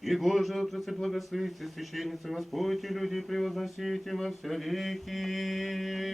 И отрацы благословите, священницы, Господь, и люди превозносите во вся веки.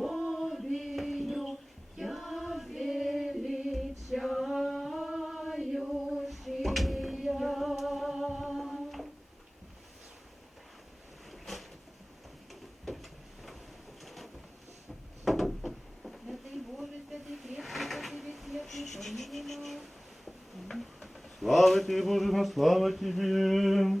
Слава тебе.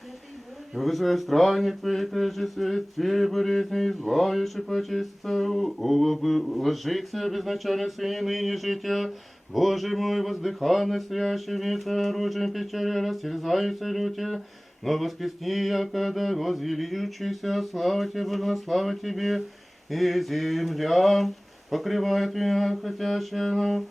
Святый Боже, Высокое странник твоей крежи свете болезни, избавишь и почиститься, уложихся безначально сын ныне жития. Боже мой, воздыха настоящими оружием печали, растерзаются люди, но воскресни я, когда возвеличуся, слава тебе, Боже, на слава тебе, и земля покрывает меня хотящая, но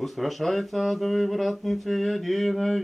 устрашается адовой вратницы, едино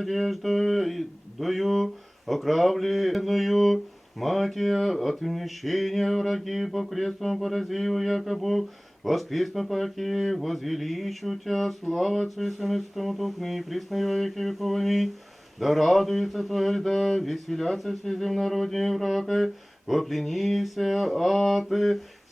одежду, и дою окравленную, мати от умещения враги по крестам поразил, яко Бог, воскресно паки, возвеличу тебя, слава Отцу и Сыну Святому Духу, и присно веки веков. Да радуется твой, да веселятся все земнородные враги, вопленися от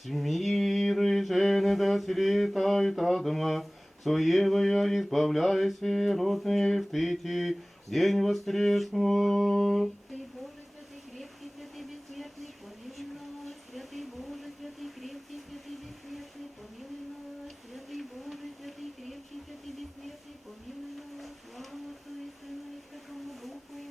смиры жены, да слетают адама, Соевая, избавляйся, родные в третий день воскресну. Святый Боже, святый крепкий, святый бессмертный, помилуй нас. Святый Боже, святый крепкий, святый бессмертный, помилуй нас. Святый Боже, святый крепкий, святый бессмертный, помилуй нас. Слава Отцу и Сыну и Святому Духу, и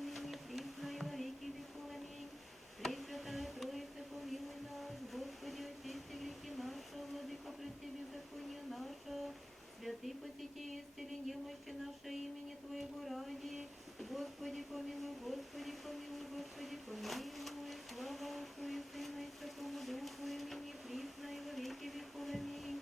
ныне и присно и во веки веков. Аминь. Пресвятая Троица, помилуй нас. Господи, очисти грехи наши, Владыка, прости беззаконие наше. Святый посети, исцели немощи наше имени Твоего ради. Господи, помилуй, Господи, помилуй, Господи, помилуй. Слава Отцу и Сыну и Святому Духу, и ныне и присно и во веки веков. Аминь.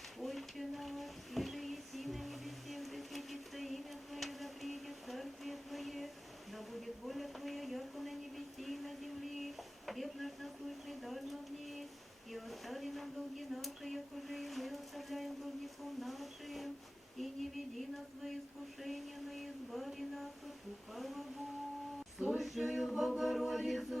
Отче наш, и же еси на небесе, да светится имя Твое, да приедет царствие Твое, да будет воля Твоя, яко на небеси и на земле. Хлеб наш насущный дай нам днесь, и остави нам долги наши, яко же и мы оставляем должников нашим. И не веди нас во искушение, но избави нас от лукавого. Сущую Богородицу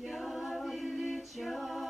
Тя величаем.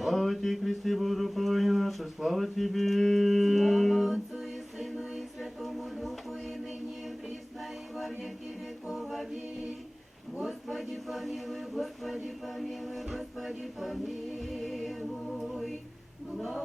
Слава тебе, Христе Боже, упование наше, слава тебе. Слава Отцу и Сыну и Святому Духу, и ныне и присно и во веки веков. Аминь. Господи помилуй, Господи помилуй, Господи помилуй. Благослови.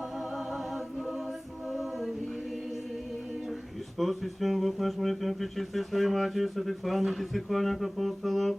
Христос и Сын Бог наш молитвен причистой своей Матери, святых славных и всех апостолов,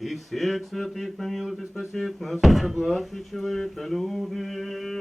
и всех святых помилует и спасет нас, согласный человека любит.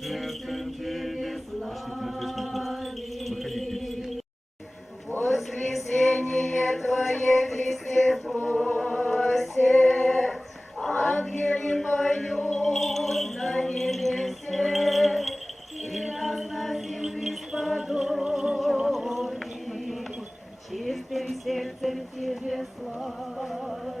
Сердцем Тебе славить.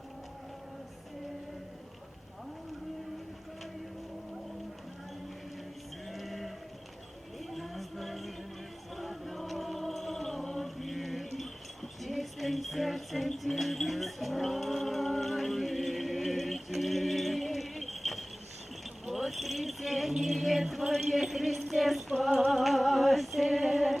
Воскресение Твое, Христе, спасе,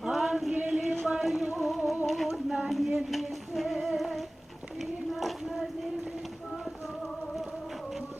Ангелы поют на небесе, И нас на земле сподоби.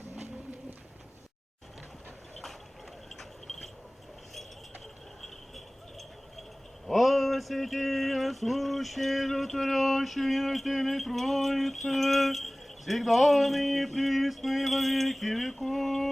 О, святые, сущие, затворящие Тебе Троице, всегда ныне присно во веки веков.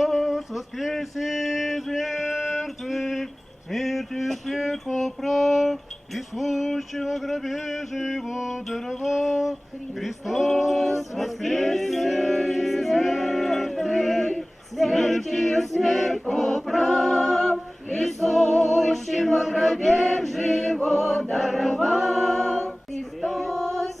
Воскресе из мертвых, смертью свет поправ, и сущего гробе живо даровал. Христос воскресе из мертвых, Смертью смерть поправ, И сущим во гробе живот даровал. Христос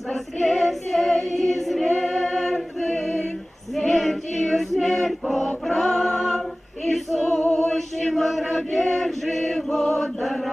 воскресе из мертвых,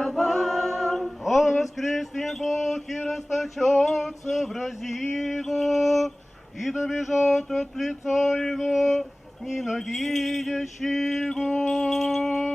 живот даровал. А воскресне Бог и расточатся врази Его, и добежат от лица Его, ненавидящие Его.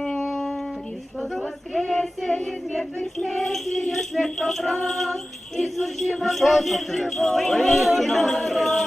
Христос воскресе из мертвых смертью смерть поправ, и живот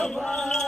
даровал.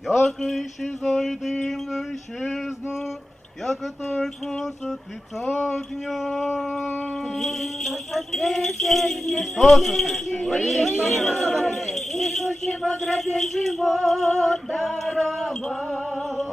Яко исчезает дым, да исчезну, яко тает хвост от лица огня. Христос воскресе Христос воскресе! смерть поправ, и сущим во гробе живот даровал.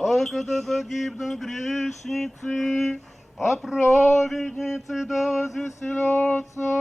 А когда погибнут грешницы, а праведницы да возвеселятся.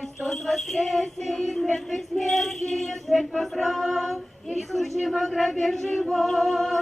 Христос воскресе из мертвых смертью смерть поправ, и сущим во гробе живот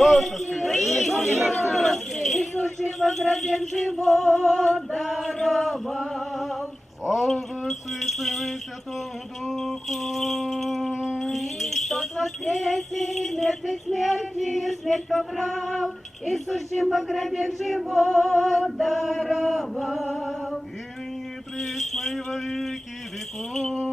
мертвых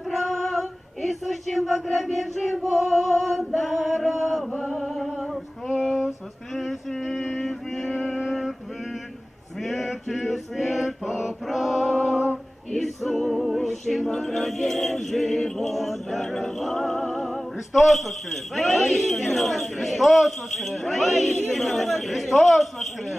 поправ, и сущим во гробе живот даровал. Христос воскресе мертвых, смертью смерть поправ. И сущим во гробе живот даровал. Христос воскрес! Воистину воскрес! Христос воскрес! Воистину воскрес! Христос воскрес!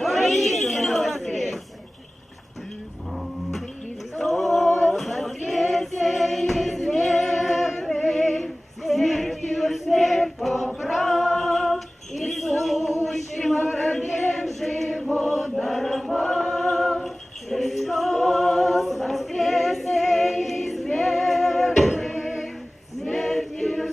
Воистину воскрес!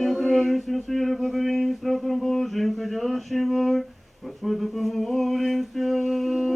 Всем краем, всем сферы, благовением, страхом Божьим, ходящего, Господу помолимся.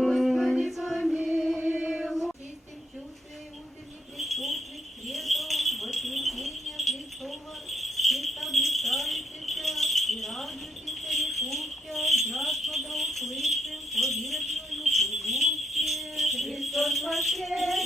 Господи, помилуй. Чистым чувстве внутренне преступных светом, воскресения Христова, Христа блистающийся и радующийся векуща, ясно да услышим победную плывущее. Христос воскресе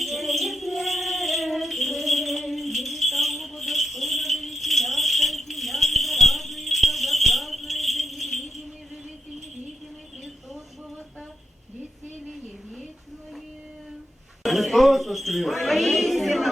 воскрес! Воистину.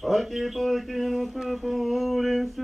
Паки, паки, ну помолимся.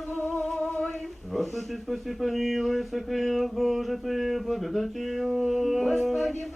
Помилуй. Господи, спаси, помилуй, сохрани нас, Боже, Твоей благодатью. Господи,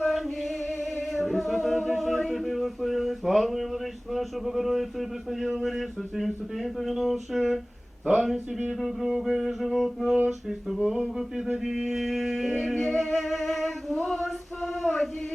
Пресвятая, пречистая, помилуй. превосславенная, славная Владычица наша Богородица и Преснодела Мария, со всеми святыми помянувши, сами себе друг друга и живот наш Христу Богу предадим. Тебе, Господи.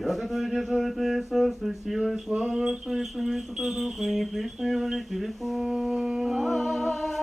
Яко Твое державе Твое царство, сила и слава Отцу и Сыну и Святого Духа, и не присно и во веки веков.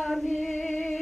Аминь.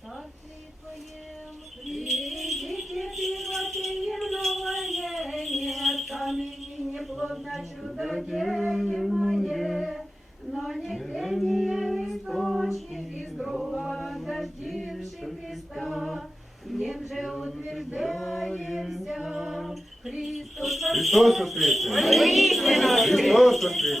Христос воскресе!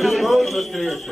Христос воскресе!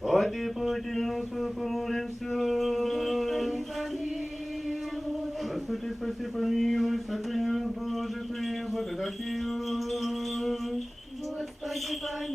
Паки, паки, ну помолимся. Господи, спаси, помилуй, сохрани нас, Боже, Твоей благодатью. Господи, Пресвятая,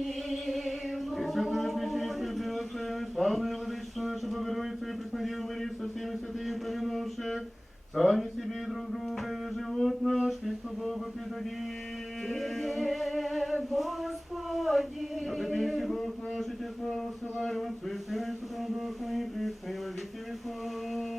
пречистая, помилуй. превосславная, славная Владычица наша Богородица и Преснодела Мария, со всеми святыми помянувши, сами себе и друг друга и живот наш Христу Богу предадим. Тебе, Господи. Благодействие Бог наш, Отец славу ссылаем, Отцу и Сыну и Святому Духу, и присно и во веки веков.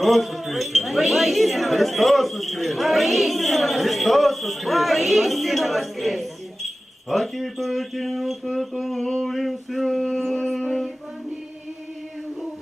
Христос воскресе! Христос воскресе! Христос воскресе! Паки, ну помолимся.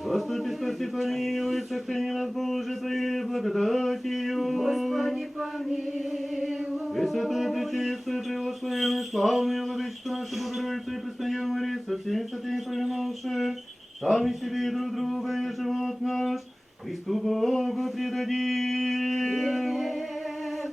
Господи, спаси, помилуй, сохрани нас, Боже, Твоей благодатью. Господи, помилуй. Пресвятая, пречистая, превосславенная, славная Владычица наша Богородица и Преснодела Мария, со всеми святыми помянувши, сами себе и друг друга и живот наш Христу Богу предадим.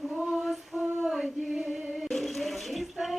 Господи, чистая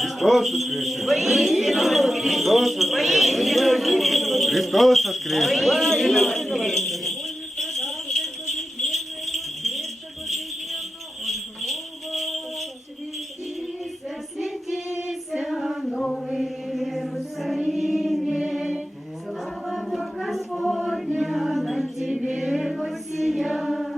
Христос воскресе! Христос воскресе! Христос воскресе!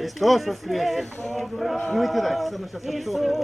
Христос воскресе! Не вытирайте, все равно сейчас обсохнет.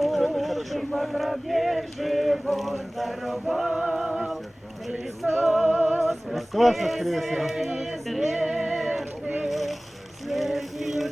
Христос Христос воскресе!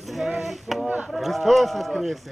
смерть поправ. Христос воскресе!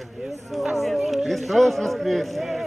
Христос воскресе!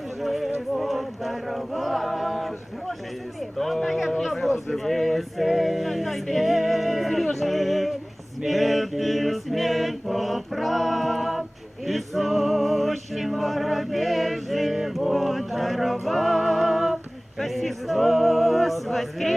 Смертью смерть поправ, Исущим во гробе живот даровав. Христос воскресе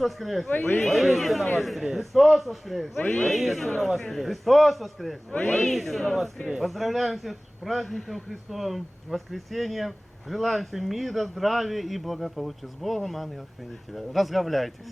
воскресе! Воистину воскрес! Христос воскресе! Воистину воскрес! Христос воскресе! Воистину воскрес! Поздравляем всех с праздником Христовым, воскресением. Желаем всем мира, здравия и благополучия с Богом, ангелов хранителя. Разговляйтесь.